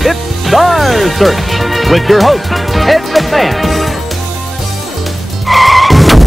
Star Search with your host, Ed McMahon.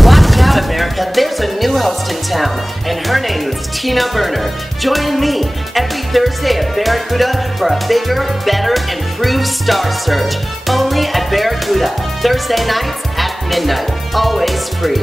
Watch out, America. There's a new host in town, and her name is Tina Burner. Join me every Thursday at Barracuda for a bigger, better, improved Star Search. Only at Barracuda. Thursday nights at midnight. Always free.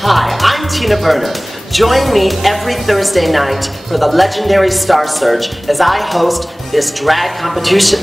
Hi, I'm Tina Burner. Join me every Thursday night for the legendary Star Search as I host this drag competition